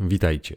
Witajcie.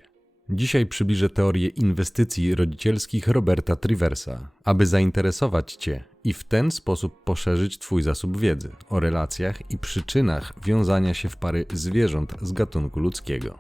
Dzisiaj przybliżę teorię inwestycji rodzicielskich Roberta Triversa, aby zainteresować Cię i w ten sposób poszerzyć Twój zasób wiedzy o relacjach i przyczynach wiązania się w pary zwierząt z gatunku ludzkiego.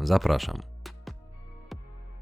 Zapraszam.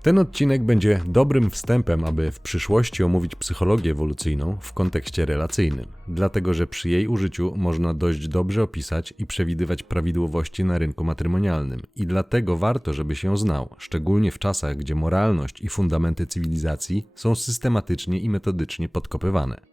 Ten odcinek będzie dobrym wstępem, aby w przyszłości omówić psychologię ewolucyjną w kontekście relacyjnym, dlatego że przy jej użyciu można dość dobrze opisać i przewidywać prawidłowości na rynku matrymonialnym i dlatego warto, żeby się znał, szczególnie w czasach, gdzie moralność i fundamenty cywilizacji są systematycznie i metodycznie podkopywane.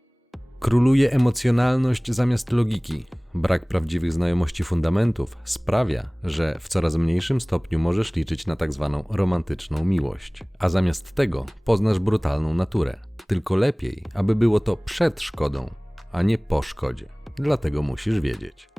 Króluje emocjonalność zamiast logiki. Brak prawdziwych znajomości fundamentów sprawia, że w coraz mniejszym stopniu możesz liczyć na tak zwaną romantyczną miłość, a zamiast tego poznasz brutalną naturę. Tylko lepiej, aby było to przed szkodą, a nie po szkodzie. Dlatego musisz wiedzieć.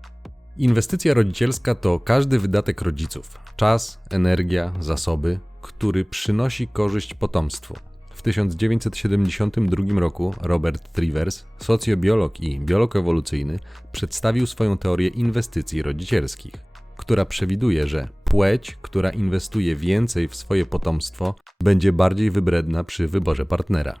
Inwestycja rodzicielska to każdy wydatek rodziców czas, energia, zasoby, który przynosi korzyść potomstwu w 1972 roku Robert Trivers, socjobiolog i biolog ewolucyjny, przedstawił swoją teorię inwestycji rodzicielskich, która przewiduje, że płeć, która inwestuje więcej w swoje potomstwo, będzie bardziej wybredna przy wyborze partnera,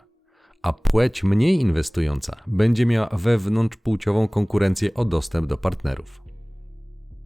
a płeć mniej inwestująca będzie miała wewnątrzpłciową konkurencję o dostęp do partnerów.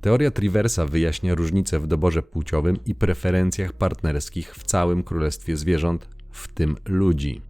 Teoria Triversa wyjaśnia różnice w doborze płciowym i preferencjach partnerskich w całym królestwie zwierząt, w tym ludzi.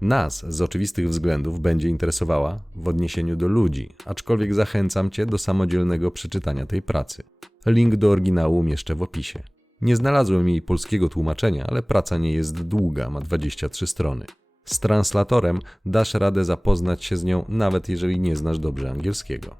Nas z oczywistych względów będzie interesowała w odniesieniu do ludzi, aczkolwiek zachęcam Cię do samodzielnego przeczytania tej pracy. Link do oryginału umieszczę w opisie. Nie znalazłem jej polskiego tłumaczenia, ale praca nie jest długa, ma 23 strony. Z translatorem dasz radę zapoznać się z nią, nawet jeżeli nie znasz dobrze angielskiego.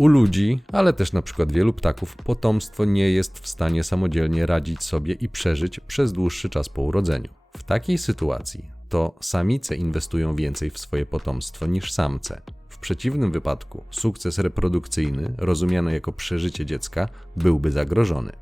U ludzi, ale też na przykład wielu ptaków, potomstwo nie jest w stanie samodzielnie radzić sobie i przeżyć przez dłuższy czas po urodzeniu. W takiej sytuacji to samice inwestują więcej w swoje potomstwo niż samce. W przeciwnym wypadku sukces reprodukcyjny, rozumiany jako przeżycie dziecka, byłby zagrożony.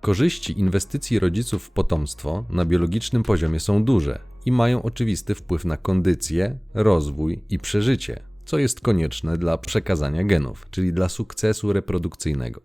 Korzyści inwestycji rodziców w potomstwo na biologicznym poziomie są duże i mają oczywisty wpływ na kondycję, rozwój i przeżycie, co jest konieczne dla przekazania genów, czyli dla sukcesu reprodukcyjnego.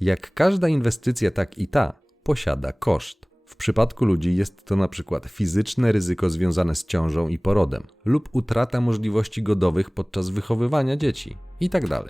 Jak każda inwestycja, tak i ta posiada koszt. W przypadku ludzi jest to na przykład fizyczne ryzyko związane z ciążą i porodem lub utrata możliwości godowych podczas wychowywania dzieci itd.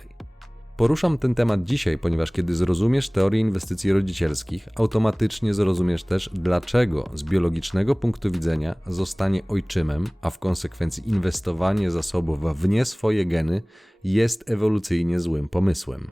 Poruszam ten temat dzisiaj, ponieważ kiedy zrozumiesz teorię inwestycji rodzicielskich, automatycznie zrozumiesz też, dlaczego z biologicznego punktu widzenia zostanie ojczymem, a w konsekwencji inwestowanie zasobów w nie swoje geny jest ewolucyjnie złym pomysłem.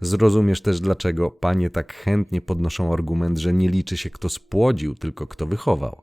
Zrozumiesz też, dlaczego panie tak chętnie podnoszą argument, że nie liczy się kto spłodził, tylko kto wychował.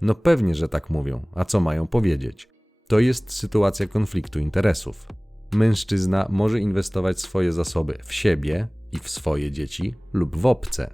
No pewnie, że tak mówią, a co mają powiedzieć? To jest sytuacja konfliktu interesów mężczyzna może inwestować swoje zasoby w siebie i w swoje dzieci lub w obce.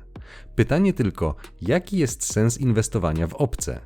Pytanie tylko, jaki jest sens inwestowania w obce?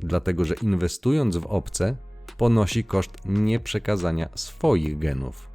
Dlatego, że inwestując w obce, ponosi koszt nieprzekazania swoich genów.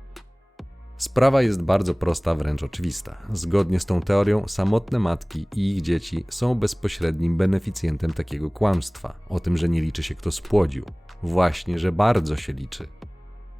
Sprawa jest bardzo prosta, wręcz oczywista. Zgodnie z tą teorią, samotne matki i ich dzieci są bezpośrednim beneficjentem takiego kłamstwa o tym, że nie liczy się kto spłodził. Właśnie, że bardzo się liczy.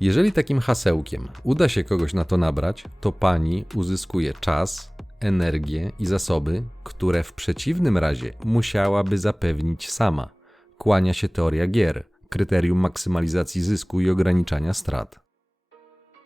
Jeżeli takim hasełkiem uda się kogoś na to nabrać, to pani uzyskuje czas, energię i zasoby, które w przeciwnym razie musiałaby zapewnić sama. Kłania się teoria gier, kryterium maksymalizacji zysku i ograniczania strat.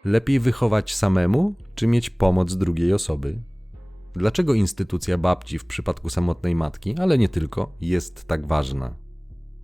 Lepiej wychować samemu, czy mieć pomoc drugiej osoby? Dlaczego instytucja babci w przypadku samotnej matki, ale nie tylko, jest tak ważna?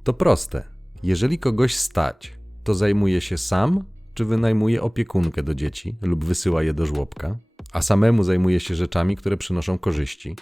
To proste. Jeżeli kogoś stać, to zajmuje się sam czy wynajmuje opiekunkę do dzieci lub wysyła je do żłobka, a samemu zajmuje się rzeczami, które przynoszą korzyści.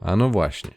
A no właśnie.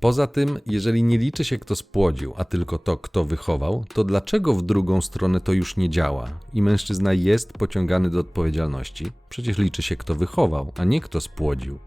Poza tym, jeżeli nie liczy się kto spłodził, a tylko to, kto wychował, to dlaczego w drugą stronę to już nie działa i mężczyzna jest pociągany do odpowiedzialności? Przecież liczy się kto wychował, a nie kto spłodził.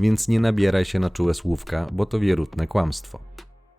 Więc nie nabieraj się na czułe słówka, bo to wierutne kłamstwo.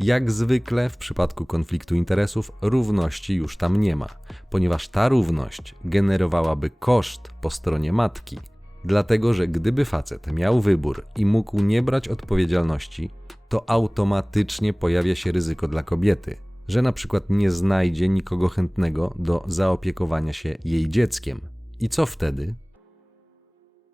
Jak zwykle w przypadku konfliktu interesów, równości już tam nie ma, ponieważ ta równość generowałaby koszt po stronie matki. Dlatego, że gdyby facet miał wybór i mógł nie brać odpowiedzialności, to automatycznie pojawia się ryzyko dla kobiety, że na przykład nie znajdzie nikogo chętnego do zaopiekowania się jej dzieckiem. I co wtedy?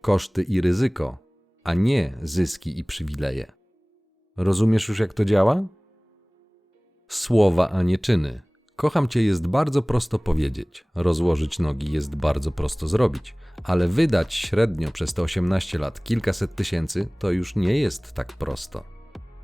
koszty i ryzyko, a nie zyski i przywileje. Rozumiesz już, jak to działa? Słowa, a nie czyny. Kocham cię jest bardzo prosto powiedzieć, rozłożyć nogi jest bardzo prosto zrobić, ale wydać średnio przez te 18 lat kilkaset tysięcy to już nie jest tak prosto.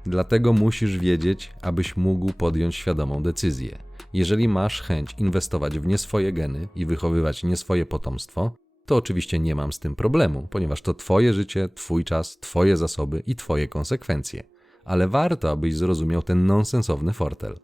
Dlatego musisz wiedzieć, abyś mógł podjąć świadomą decyzję. Jeżeli masz chęć inwestować w nie swoje geny i wychowywać nie swoje potomstwo, to oczywiście nie mam z tym problemu, ponieważ to Twoje życie, Twój czas, Twoje zasoby i Twoje konsekwencje. Ale warto, abyś zrozumiał ten nonsensowny fortel.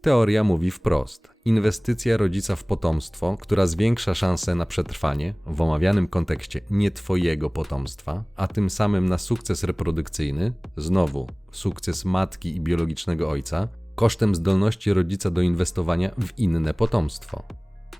Teoria mówi wprost: inwestycja rodzica w potomstwo, która zwiększa szanse na przetrwanie, w omawianym kontekście nie Twojego potomstwa, a tym samym na sukces reprodukcyjny, znowu sukces matki i biologicznego ojca, kosztem zdolności rodzica do inwestowania w inne potomstwo,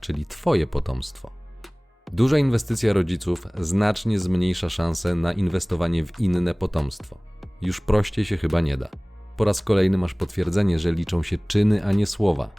czyli Twoje potomstwo. Duża inwestycja rodziców znacznie zmniejsza szanse na inwestowanie w inne potomstwo. Już prościej się chyba nie da. Po raz kolejny masz potwierdzenie, że liczą się czyny, a nie słowa.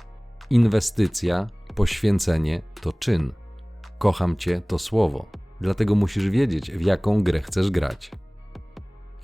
Inwestycja, poświęcenie to czyn. Kocham cię to słowo. Dlatego musisz wiedzieć, w jaką grę chcesz grać.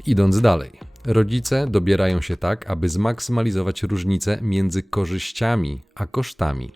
Idąc dalej, rodzice dobierają się tak, aby zmaksymalizować różnicę między korzyściami a kosztami.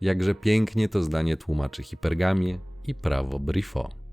Jakże pięknie to zdanie tłumaczy hipergamie i prawo Brifo.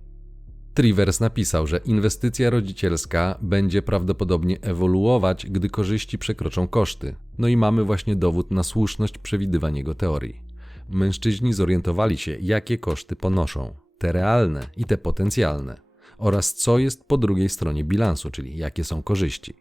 Trivers napisał, że inwestycja rodzicielska będzie prawdopodobnie ewoluować, gdy korzyści przekroczą koszty. No i mamy właśnie dowód na słuszność przewidywania jego teorii. Mężczyźni zorientowali się, jakie koszty ponoszą, te realne i te potencjalne, oraz co jest po drugiej stronie bilansu, czyli jakie są korzyści.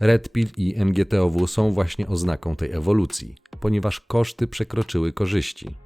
Red Pill i MGTOW są właśnie oznaką tej ewolucji, ponieważ koszty przekroczyły korzyści.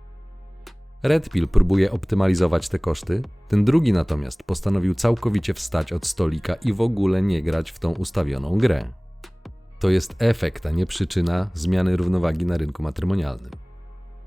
Red Pill próbuje optymalizować te koszty, ten drugi natomiast postanowił całkowicie wstać od stolika i w ogóle nie grać w tą ustawioną grę. To jest efekt, a nie przyczyna zmiany równowagi na rynku matrymonialnym.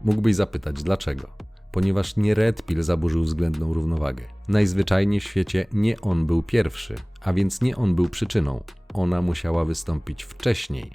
Mógłbyś zapytać dlaczego? Ponieważ nie Red Pill zaburzył względną równowagę. Najzwyczajniej w świecie nie on był pierwszy, a więc nie on był przyczyną. Ona musiała wystąpić wcześniej.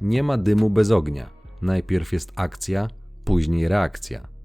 Nie ma dymu bez ognia. Najpierw jest akcja, później reakcja.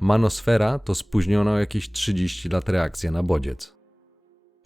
Manosfera to spóźniona o jakieś 30 lat reakcja na bodziec.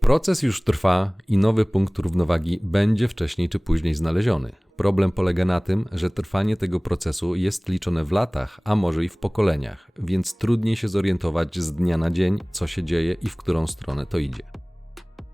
Proces już trwa i nowy punkt równowagi będzie wcześniej czy później znaleziony. Problem polega na tym, że trwanie tego procesu jest liczone w latach, a może i w pokoleniach, więc trudniej się zorientować z dnia na dzień, co się dzieje i w którą stronę to idzie.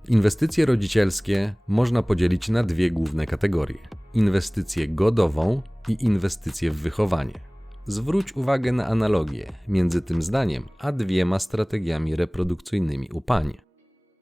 Inwestycje rodzicielskie można podzielić na dwie główne kategorie: inwestycję godową i inwestycję w wychowanie. Zwróć uwagę na analogię między tym zdaniem a dwiema strategiami reprodukcyjnymi u pań.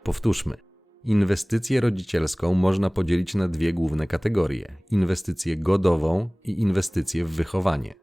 Powtórzmy. Inwestycję rodzicielską można podzielić na dwie główne kategorie: inwestycję godową i inwestycję w wychowanie.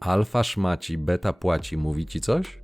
Alfa szmaci, beta płaci, mówi ci coś?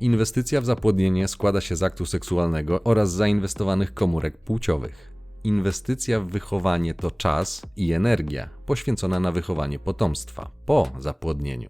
Inwestycja w zapłodnienie składa się z aktu seksualnego oraz zainwestowanych komórek płciowych. Inwestycja w wychowanie to czas i energia poświęcona na wychowanie potomstwa po zapłodnieniu.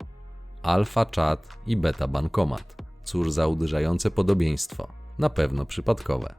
Alfa czat i beta bankomat. Cóż za uderzające podobieństwo. Na pewno przypadkowe.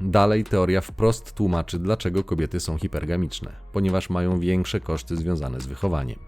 Dalej teoria wprost tłumaczy, dlaczego kobiety są hipergamiczne, ponieważ mają większe koszty związane z wychowaniem.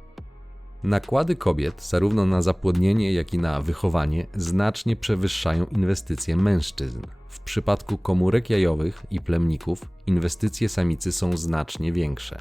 Nakłady kobiet, zarówno na zapłodnienie, jak i na wychowanie, znacznie przewyższają inwestycje mężczyzn. W przypadku komórek jajowych i plemników inwestycje samicy są znacznie większe.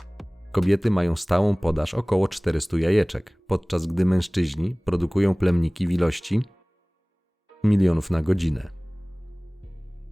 Kobiety mają stałą podaż około 400 jajeczek, podczas gdy mężczyźni produkują plemniki w ilości milionów na godzinę.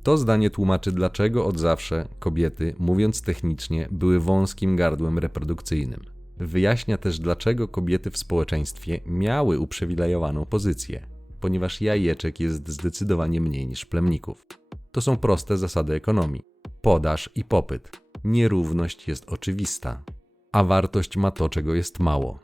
To zdanie tłumaczy, dlaczego od zawsze kobiety, mówiąc technicznie, były wąskim gardłem reprodukcyjnym. Wyjaśnia też, dlaczego kobiety w społeczeństwie miały uprzywilejowaną pozycję, ponieważ jajeczek jest zdecydowanie mniej niż plemników. To są proste zasady ekonomii. Podaż i popyt. Nierówność jest oczywista, a wartość ma to, czego jest mało.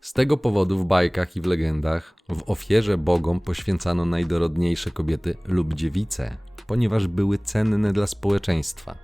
Z tego powodu w bajkach i w legendach w ofierze bogom poświęcano najdorodniejsze kobiety lub dziewice, ponieważ były cenne dla społeczeństwa.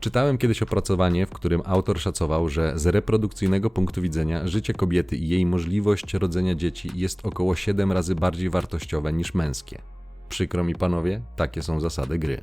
Czytałem kiedyś opracowanie, w którym autor szacował, że z reprodukcyjnego punktu widzenia życie kobiety i jej możliwość rodzenia dzieci jest około 7 razy bardziej wartościowe niż męskie. Przykro mi panowie, takie są zasady gry.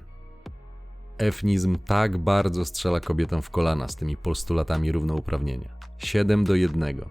Efnizm tak bardzo strzela kobietom w kolana z tymi postulatami równouprawnienia. 7 do 1.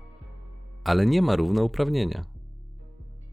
Ale nie ma równouprawnienia.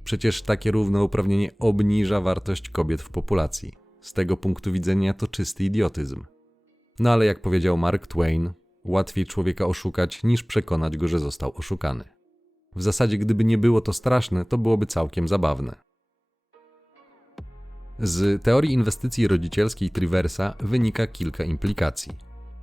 Przecież takie równouprawnienie obniża wartość kobiet w populacji. Z tego punktu widzenia to czysty idiotyzm. No ale jak powiedział Mark Twain, łatwiej człowieka oszukać niż przekonać go, że został oszukany. W zasadzie, gdyby nie było to straszne, to byłoby całkiem zabawne. Z teorii inwestycji rodzicielskiej Triversa wynika kilka implikacji.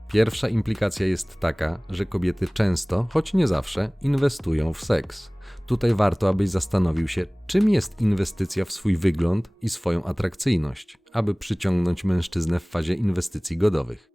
Pierwsza implikacja jest taka, że kobiety często, choć nie zawsze, inwestują w seks. Tutaj warto, abyś zastanowił się, czym jest inwestycja w swój wygląd i swoją atrakcyjność, aby przyciągnąć mężczyznę w fazie inwestycji godowych.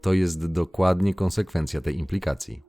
To jest dokładnie konsekwencja tej implikacji.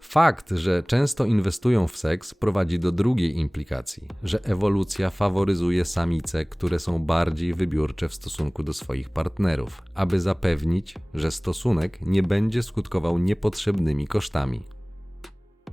Fakt, że często inwestują w seks, prowadzi do drugiej implikacji, że ewolucja faworyzuje samice, które są bardziej wybiórcze w stosunku do swoich partnerów, aby zapewnić, że stosunek nie będzie skutkował niepotrzebnymi kosztami.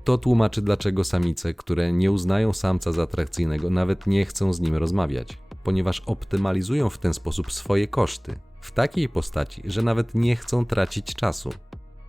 To tłumaczy, dlaczego samice, które nie uznają samca za atrakcyjnego, nawet nie chcą z nim rozmawiać, ponieważ optymalizują w ten sposób swoje koszty w takiej postaci, że nawet nie chcą tracić czasu.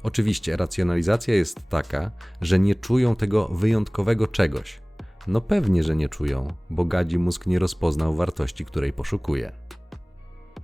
Oczywiście racjonalizacja jest taka, że nie czują tego wyjątkowego czegoś. No pewnie, że nie czują, bo gadzi mózg nie rozpoznał wartości, której poszukuje.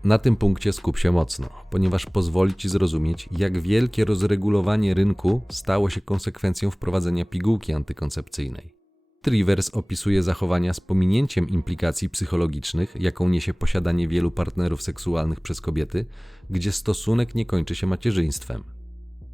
Na tym punkcie skup się mocno, ponieważ pozwoli ci zrozumieć, jak wielkie rozregulowanie rynku stało się konsekwencją wprowadzenia pigułki antykoncepcyjnej. Trivers opisuje zachowania z pominięciem implikacji psychologicznych, jaką niesie posiadanie wielu partnerów seksualnych przez kobiety, gdzie stosunek nie kończy się macierzyństwem.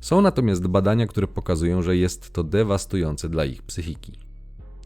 Są natomiast badania, które pokazują, że jest to dewastujące dla ich psychiki.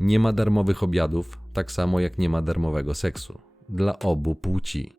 Nie ma darmowych obiadów, tak samo jak nie ma darmowego seksu. Dla obu płci.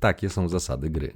Takie są zasady gry.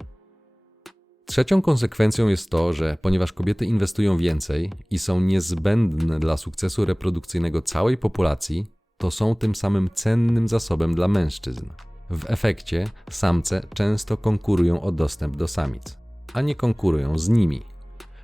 Trzecią konsekwencją jest to, że ponieważ kobiety inwestują więcej i są niezbędne dla sukcesu reprodukcyjnego całej populacji, to są tym samym cennym zasobem dla mężczyzn. W efekcie samce często konkurują o dostęp do samic, a nie konkurują z nimi.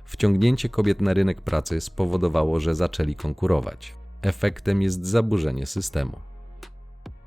Wciągnięcie kobiet na rynek pracy spowodowało, że zaczęli konkurować. Efektem jest zaburzenie systemu.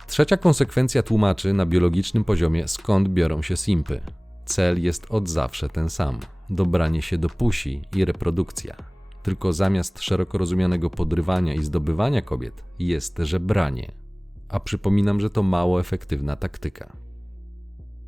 Trzecia konsekwencja tłumaczy na biologicznym poziomie skąd biorą się simpy. Cel jest od zawsze ten sam: dobranie się do pusi i reprodukcja. Tylko zamiast szeroko rozumianego podrywania i zdobywania kobiet jest żebranie. A przypominam, że to mało efektywna taktyka.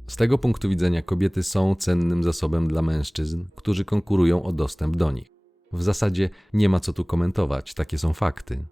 Z tego punktu widzenia kobiety są cennym zasobem dla mężczyzn, którzy konkurują o dostęp do nich. W zasadzie nie ma co tu komentować, takie są fakty.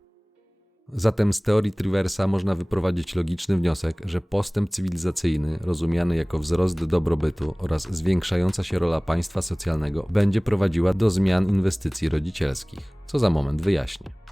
Zatem z teorii Triversa można wyprowadzić logiczny wniosek, że postęp cywilizacyjny, rozumiany jako wzrost dobrobytu oraz zwiększająca się rola państwa socjalnego, będzie prowadziła do zmian inwestycji rodzicielskich, co za moment wyjaśnię.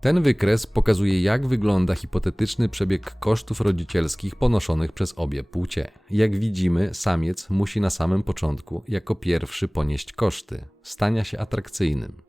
Ten wykres pokazuje, jak wygląda hipotetyczny przebieg kosztów rodzicielskich ponoszonych przez obie płcie. Jak widzimy, samiec musi na samym początku, jako pierwszy ponieść koszty stania się atrakcyjnym.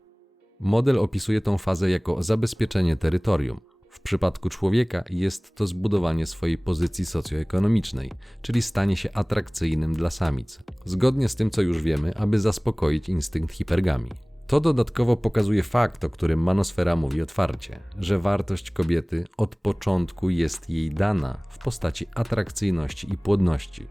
Model opisuje tą fazę jako zabezpieczenie terytorium. W przypadku człowieka jest to zbudowanie swojej pozycji socjoekonomicznej, czyli stanie się atrakcyjnym dla samic, zgodnie z tym, co już wiemy, aby zaspokoić instynkt hipergami. To dodatkowo pokazuje fakt, o którym Manosfera mówi otwarcie, że wartość kobiety od początku jest jej dana w postaci atrakcyjności i płodności,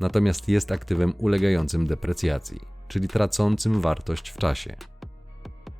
natomiast jest aktywem ulegającym deprecjacji, czyli tracącym wartość w czasie.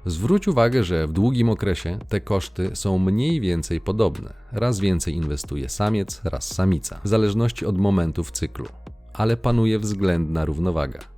Zwróć uwagę, że w długim okresie te koszty są mniej więcej podobne. Raz więcej inwestuje samiec, raz samica, w zależności od momentu w cyklu, ale panuje względna równowaga.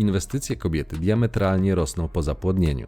Inwestycje kobiety diametralnie rosną po zapłodnieniu.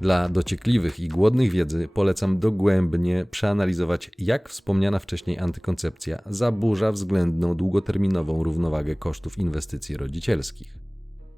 Dla dociekliwych i głodnych wiedzy polecam dogłębnie przeanalizować, jak wspomniana wcześniej antykoncepcja zaburza względną długoterminową równowagę kosztów inwestycji rodzicielskich.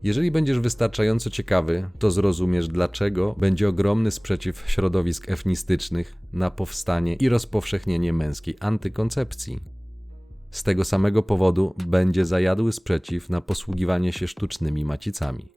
Jeżeli będziesz wystarczająco ciekawy, to zrozumiesz, dlaczego będzie ogromny sprzeciw środowisk efnistycznych na powstanie i rozpowszechnienie męskiej antykoncepcji. Z tego samego powodu będzie zajadły sprzeciw na posługiwanie się sztucznymi macicami.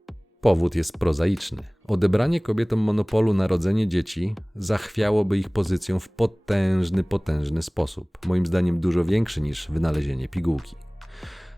Powód jest prozaiczny. Odebranie kobietom monopolu na rodzenie dzieci zachwiałoby ich pozycją w potężny, potężny sposób, moim zdaniem dużo większy niż wynalezienie pigułki.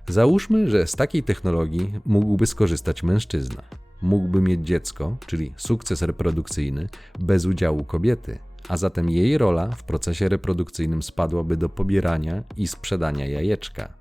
Załóżmy, że z takiej technologii mógłby skorzystać mężczyzna. Mógłby mieć dziecko, czyli sukces reprodukcyjny, bez udziału kobiety, a zatem jej rola w procesie reprodukcyjnym spadłaby do pobierania i sprzedania jajeczka.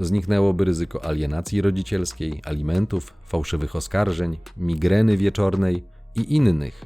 Zniknęłoby ryzyko alienacji rodzicielskiej, alimentów, fałszywych oskarżeń, migreny wieczornej i innych,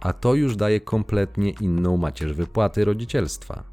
a to już daje kompletnie inną macierz wypłaty rodzicielstwa.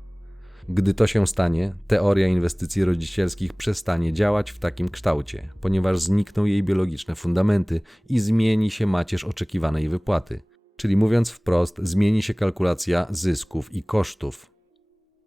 Gdy to się stanie, teoria inwestycji rodzicielskich przestanie działać w takim kształcie, ponieważ znikną jej biologiczne fundamenty i zmieni się macierz oczekiwanej wypłaty. Czyli mówiąc wprost, zmieni się kalkulacja zysków i kosztów.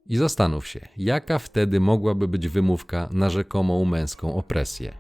I zastanów się, jaka wtedy mogłaby być wymówka na rzekomą męską opresję.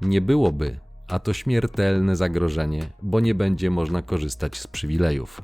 Nie byłoby, a to śmiertelne zagrożenie, bo nie będzie można korzystać z przywilejów.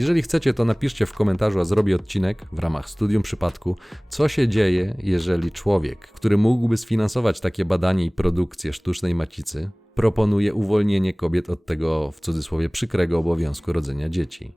Jeżeli chcecie, to napiszcie w komentarzu, a zrobię odcinek w ramach studium przypadku, co się dzieje, jeżeli człowiek, który mógłby sfinansować takie badanie i produkcję sztucznej macicy, proponuje uwolnienie kobiet od tego w cudzysłowie przykrego obowiązku rodzenia dzieci.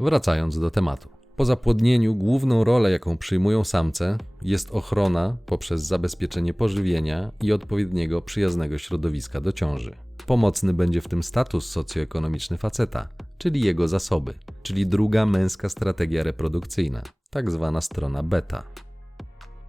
Wracając do tematu. Po zapłodnieniu główną rolę, jaką przyjmują samce, jest ochrona poprzez zabezpieczenie pożywienia i odpowiedniego przyjaznego środowiska do ciąży. Pomocny będzie w tym status socjoekonomiczny faceta, czyli jego zasoby, czyli druga męska strategia reprodukcyjna, tak zwana strona beta.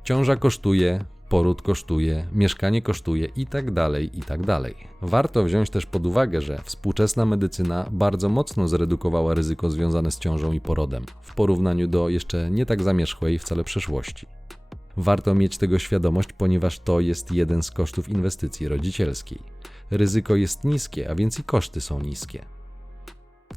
Ciąża kosztuje, poród kosztuje, mieszkanie kosztuje i tak dalej, i tak. Warto wziąć też pod uwagę, że współczesna medycyna bardzo mocno zredukowała ryzyko związane z ciążą i porodem w porównaniu do jeszcze nie tak zamierzchłej wcale przeszłości. Warto mieć tego świadomość, ponieważ to jest jeden z kosztów inwestycji rodzicielskiej. Ryzyko jest niskie, a więc i koszty są niskie.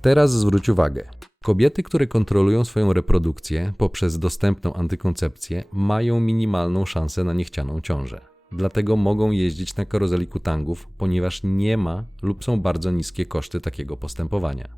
Teraz zwróć uwagę. Kobiety, które kontrolują swoją reprodukcję poprzez dostępną antykoncepcję, mają minimalną szansę na niechcianą ciążę. Dlatego mogą jeździć na karuzeli kutangów, ponieważ nie ma lub są bardzo niskie koszty takiego postępowania.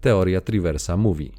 Teoria Triversa mówi: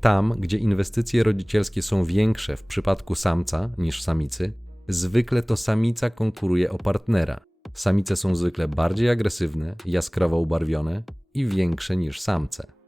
tam, gdzie inwestycje rodzicielskie są większe w przypadku samca niż samicy, zwykle to samica konkuruje o partnera. Samice są zwykle bardziej agresywne, jaskrawo ubarwione i większe niż samce.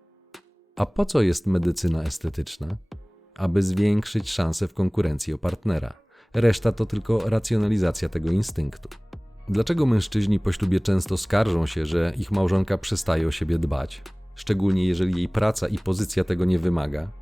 A po co jest medycyna estetyczna? Aby zwiększyć szanse w konkurencji o partnera. Reszta to tylko racjonalizacja tego instynktu. Dlaczego mężczyźni po ślubie często skarżą się, że ich małżonka przestaje o siebie dbać, szczególnie jeżeli jej praca i pozycja tego nie wymaga?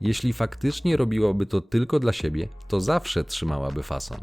Jeśli faktycznie robiłaby to tylko dla siebie, to zawsze trzymałaby fason.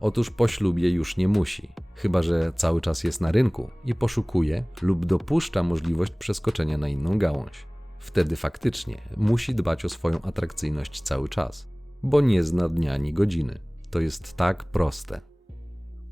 Otóż po ślubie już nie musi, chyba że cały czas jest na rynku i poszukuje lub dopuszcza możliwość przeskoczenia na inną gałąź. Wtedy faktycznie musi dbać o swoją atrakcyjność cały czas, bo nie zna dnia ani godziny. To jest tak proste.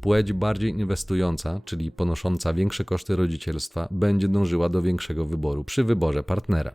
Płeć bardziej inwestująca, czyli ponosząca większe koszty rodzicielstwa, będzie dążyła do większego wyboru przy wyborze partnera.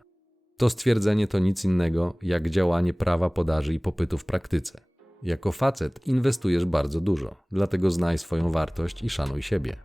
To stwierdzenie to nic innego jak działanie prawa podaży i popytu w praktyce. Jako facet inwestujesz bardzo dużo, dlatego znaj swoją wartość i szanuj siebie,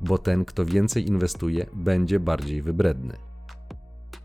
bo ten, kto więcej inwestuje, będzie bardziej wybredny.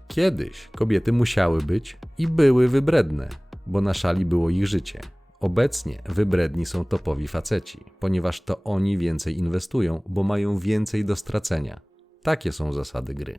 Kiedyś kobiety musiały być i były wybredne, bo na szali było ich życie. Obecnie wybredni są topowi faceci, ponieważ to oni więcej inwestują, bo mają więcej do stracenia. Takie są zasady gry.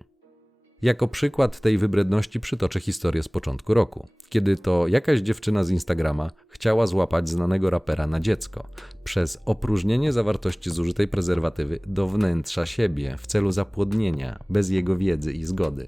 Jako przykład tej wybredności przytoczę historię z początku roku, kiedy to jakaś dziewczyna z Instagrama chciała złapać znanego rapera na dziecko przez opróżnienie zawartości zużytej prezerwatywy do wnętrza siebie w celu zapłodnienia bez jego wiedzy i zgody.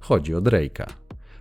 Chodzi o Drake'a.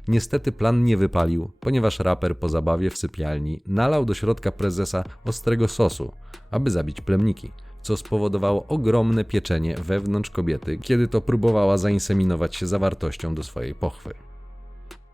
Niestety plan nie wypalił, ponieważ raper po zabawie w sypialni nalał do środka prezesa ostrego sosu, aby zabić plemniki – co spowodowało ogromne pieczenie wewnątrz kobiety, kiedy to próbowała zainseminować się zawartością do swojej pochwy.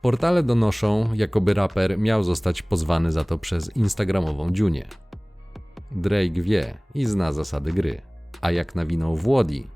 Portale donoszą, jakoby raper miał zostać pozwany za to przez instagramową Junię. Drake wie i zna zasady gry, a jak nawinął Włodi,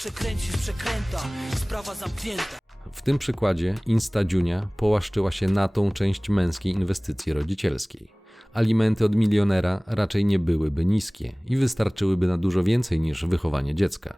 przekręcisz przekręta, sprawa zamknięta. W tym przykładzie Insta Junia połaszczyła się na tą część męskiej inwestycji rodzicielskiej alimenty od milionera raczej nie byłyby niskie i wystarczyłyby na dużo więcej niż wychowanie dziecka.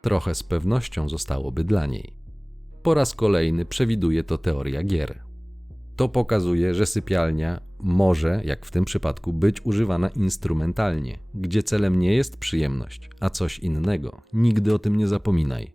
Trochę z pewnością zostałoby dla niej. Po raz kolejny przewiduje to teoria gier. To pokazuje, że sypialnia może, jak w tym przypadku, być używana instrumentalnie, gdzie celem nie jest przyjemność, a coś innego. Nigdy o tym nie zapominaj.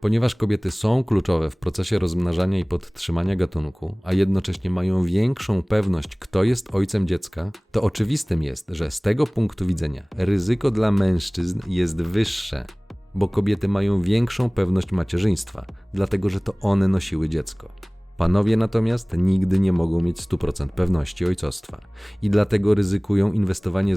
Ponieważ kobiety są kluczowe w procesie rozmnażania i podtrzymania gatunku, a jednocześnie mają większą pewność, kto jest ojcem dziecka, to oczywistym jest, że z tego punktu widzenia ryzyko dla mężczyzn jest wyższe, bo kobiety mają większą pewność macierzyństwa, dlatego że to one nosiły dziecko. Panowie natomiast nigdy nie mogą mieć 100% pewności ojcostwa i dlatego ryzykują inwestowanie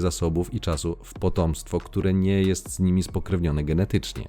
zasobów i czasu w potomstwo, które nie jest z nimi spokrewnione genetycznie.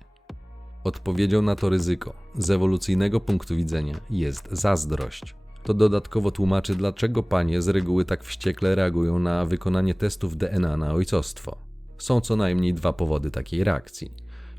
Odpowiedzią na to ryzyko z ewolucyjnego punktu widzenia jest zazdrość. To dodatkowo tłumaczy, dlaczego panie z reguły tak wściekle reagują na wykonanie testów DNA na ojcostwo. Są co najmniej dwa powody takiej reakcji.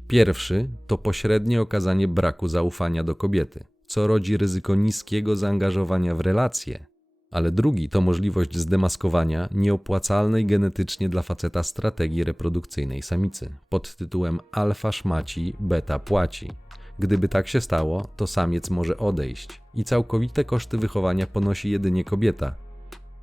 Pierwszy to pośrednie okazanie braku zaufania do kobiety, co rodzi ryzyko niskiego zaangażowania w relacje, ale drugi to możliwość zdemaskowania nieopłacalnej genetycznie dla faceta strategii reprodukcyjnej samicy pod tytułem alfa szmaci, beta płaci. Gdyby tak się stało, to samiec może odejść i całkowite koszty wychowania ponosi jedynie kobieta,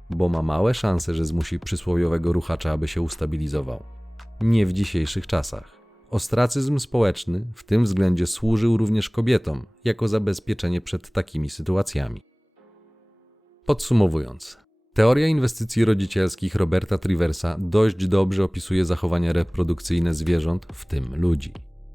bo ma małe szanse, że zmusi przysłowiowego ruchacza, aby się ustabilizował. Nie w dzisiejszych czasach. Ostracyzm społeczny w tym względzie służył również kobietom jako zabezpieczenie przed takimi sytuacjami. Podsumowując, teoria inwestycji rodzicielskich Roberta Triversa dość dobrze opisuje zachowania reprodukcyjne zwierząt, w tym ludzi.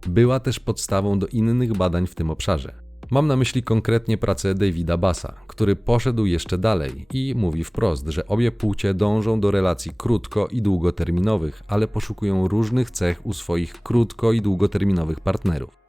Była też podstawą do innych badań w tym obszarze. Mam na myśli konkretnie pracę Davida Bassa, który poszedł jeszcze dalej i mówi wprost, że obie płcie dążą do relacji krótko i długoterminowych, ale poszukują różnych cech u swoich krótko i długoterminowych partnerów.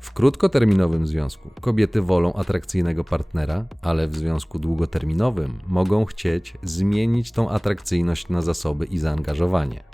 W krótkoterminowym związku kobiety wolą atrakcyjnego partnera, ale w związku długoterminowym mogą chcieć zmienić tą atrakcyjność na zasoby i zaangażowanie.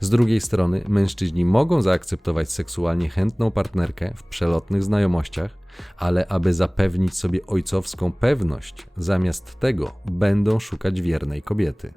Z drugiej strony, mężczyźni mogą zaakceptować seksualnie chętną partnerkę w przelotnych znajomościach, ale aby zapewnić sobie ojcowską pewność, zamiast tego będą szukać wiernej kobiety.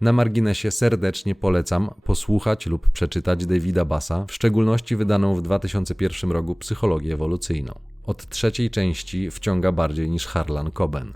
Na marginesie serdecznie polecam posłuchać lub przeczytać Davida Bassa, w szczególności wydaną w 2001 roku Psychologię ewolucyjną. Od trzeciej części wciąga bardziej niż Harlan Coben.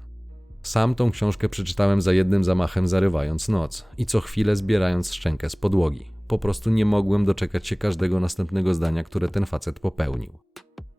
Sam tą książkę przeczytałem za jednym zamachem, zarywając noc i co chwilę zbierając szczękę z podłogi. Po prostu nie mogłem doczekać się każdego następnego zdania, które ten facet popełnił.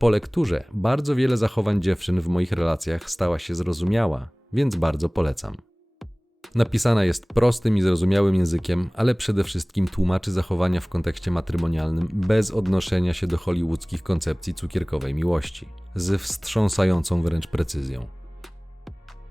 Po lekturze bardzo wiele zachowań dziewczyn w moich relacjach stała się zrozumiała, więc bardzo polecam. Napisana jest prostym i zrozumiałym językiem, ale przede wszystkim tłumaczy zachowania w kontekście matrymonialnym bez odnoszenia się do hollywoodzkich koncepcji cukierkowej miłości, z wstrząsającą wręcz precyzją.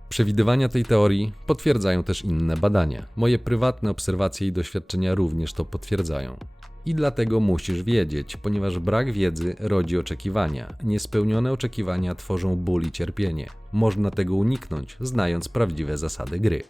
Przewidywania tej teorii potwierdzają też inne badania. Moje prywatne obserwacje i doświadczenia również to potwierdzają. I dlatego musisz wiedzieć, ponieważ brak wiedzy rodzi oczekiwania. Niespełnione oczekiwania tworzą ból i cierpienie. Można tego uniknąć, znając prawdziwe zasady gry.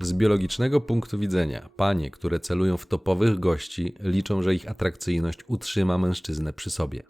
Z biologicznego punktu widzenia, panie, które celują w topowych gości, liczą, że ich atrakcyjność utrzyma mężczyznę przy sobie.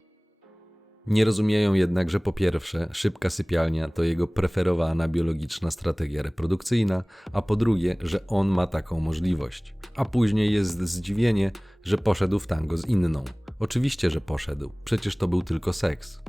Nie rozumieją jednak, że po pierwsze, szybka sypialnia to jego preferowana biologiczna strategia reprodukcyjna, a po drugie, że on ma taką możliwość. A później jest zdziwienie, że poszedł w tango z inną. Oczywiście, że poszedł, przecież to był tylko seks.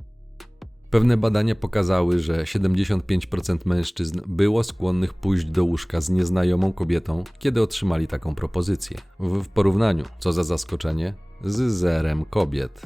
Pewne badania pokazały, że 75% mężczyzn było skłonnych pójść do łóżka z nieznajomą kobietą, kiedy otrzymali taką propozycję. W porównaniu, co za zaskoczenie, z zerem kobiet.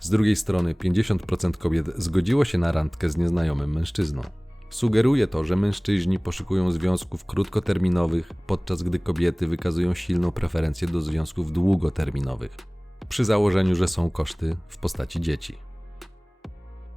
Z drugiej strony 50% kobiet zgodziło się na randkę z nieznajomym mężczyzną. Sugeruje to, że mężczyźni poszukują związków krótkoterminowych, podczas gdy kobiety wykazują silną preferencję do związków długoterminowych, przy założeniu, że są koszty w postaci dzieci.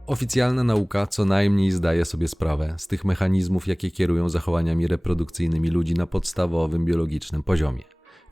Oficjalna nauka co najmniej zdaje sobie sprawę z tych mechanizmów, jakie kierują zachowaniami reprodukcyjnymi ludzi na podstawowym biologicznym poziomie.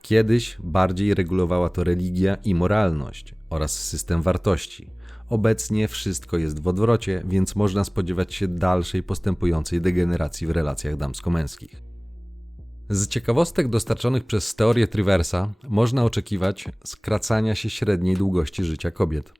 Kiedyś bardziej regulowała to religia i moralność oraz system wartości. Obecnie wszystko jest w odwrocie, więc można spodziewać się dalszej postępującej degeneracji w relacjach damsko-męskich. Z ciekawostek dostarczonych przez teorię Triversa można oczekiwać skracania się średniej długości życia kobiet,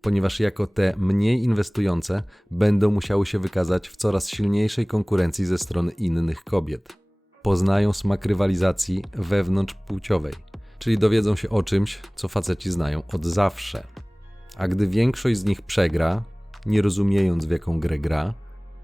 ponieważ jako te mniej inwestujące będą musiały się wykazać w coraz silniejszej konkurencji ze strony innych kobiet poznają smak rywalizacji wewnątrzpłciowej, czyli dowiedzą się o czymś, co faceci znają od zawsze. A gdy większość z nich przegra, nie rozumiejąc w jaką grę gra,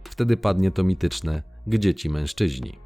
wtedy padnie to mityczne, gdzie ci mężczyźni.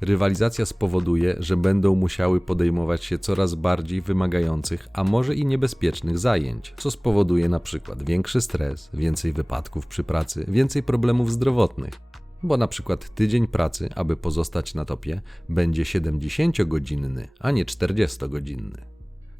Rywalizacja spowoduje, że będą musiały podejmować się coraz bardziej wymagających, a może i niebezpiecznych zajęć, co spowoduje na przykład większy stres, więcej wypadków przy pracy, więcej problemów zdrowotnych, bo na przykład tydzień pracy, aby pozostać na topie, będzie 70-godzinny, a nie 40-godzinny.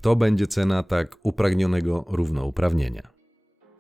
To będzie cena tak upragnionego równouprawnienia.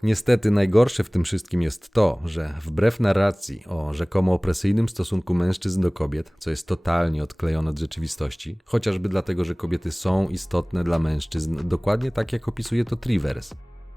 Niestety najgorsze w tym wszystkim jest to, że wbrew narracji o rzekomo opresyjnym stosunku mężczyzn do kobiet, co jest totalnie odklejone od rzeczywistości, chociażby dlatego, że kobiety są istotne dla mężczyzn, dokładnie tak jak opisuje to Trivers,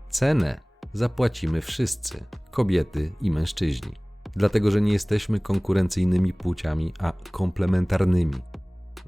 cenę zapłacimy wszyscy kobiety i mężczyźni. Dlatego że nie jesteśmy konkurencyjnymi płciami, a komplementarnymi,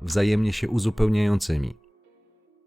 wzajemnie się uzupełniającymi.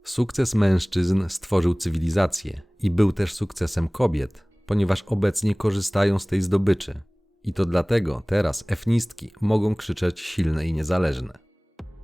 Sukces mężczyzn stworzył cywilizację i był też sukcesem kobiet, ponieważ obecnie korzystają z tej zdobyczy. I to dlatego teraz efnistki mogą krzyczeć silne i niezależne.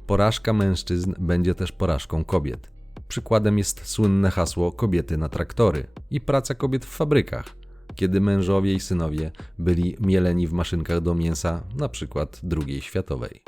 Porażka mężczyzn będzie też porażką kobiet. Przykładem jest słynne hasło kobiety na traktory i praca kobiet w fabrykach, kiedy mężowie i synowie byli mieleni w maszynkach do mięsa, na przykład II światowej.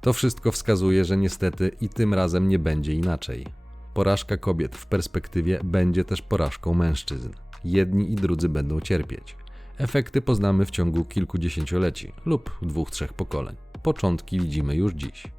To wszystko wskazuje, że niestety i tym razem nie będzie inaczej. Porażka kobiet w perspektywie będzie też porażką mężczyzn. Jedni i drudzy będą cierpieć. Efekty poznamy w ciągu kilkudziesięcioleci lub dwóch, trzech pokoleń. Początki widzimy już dziś.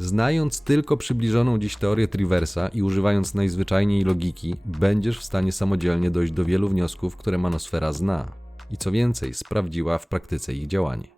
Znając tylko przybliżoną dziś teorię Triversa i używając najzwyczajniej logiki, będziesz w stanie samodzielnie dojść do wielu wniosków, które manosfera zna i co więcej, sprawdziła w praktyce ich działanie.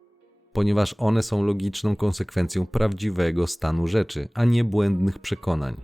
Ponieważ one są logiczną konsekwencją prawdziwego stanu rzeczy, a nie błędnych przekonań.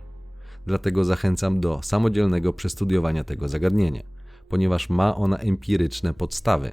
Dlatego zachęcam do samodzielnego przestudiowania tego zagadnienia, ponieważ ma ona empiryczne podstawy.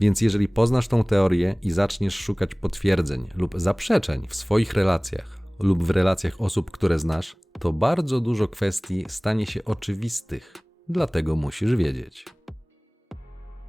Więc jeżeli poznasz tą teorię i zaczniesz szukać potwierdzeń lub zaprzeczeń w swoich relacjach lub w relacjach osób, które znasz, to bardzo dużo kwestii stanie się oczywistych. Dlatego musisz wiedzieć.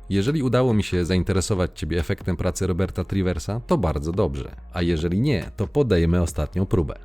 Jeżeli udało mi się zainteresować Ciebie efektem pracy Roberta Triversa, to bardzo dobrze, a jeżeli nie, to podejmę ostatnią próbę.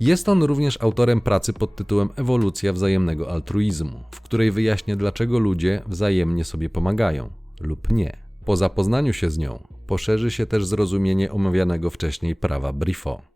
Jest on również autorem pracy pod tytułem Ewolucja wzajemnego altruizmu, w której wyjaśnia, dlaczego ludzie wzajemnie sobie pomagają lub nie. Po zapoznaniu się z nią, poszerzy się też zrozumienie omawianego wcześniej prawa Brifo.